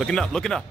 Looking up, looking up.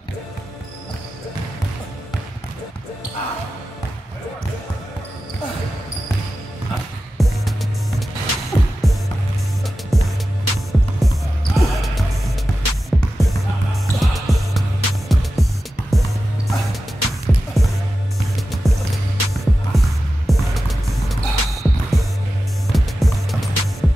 Quick.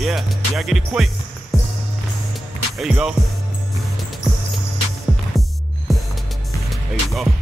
Yeah, yeah, get it quick. There you go. There you go.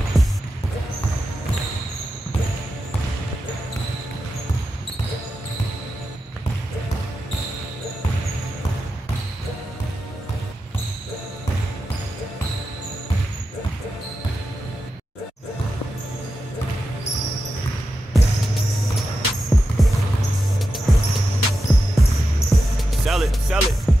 sell it, sell it.